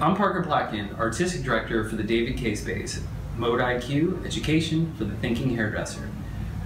I'm Parker Plotkin, Artistic Director for the David K Space, Mode IQ Education for the Thinking Hairdresser.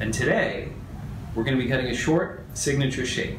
And today, we're going to be cutting a short signature shape.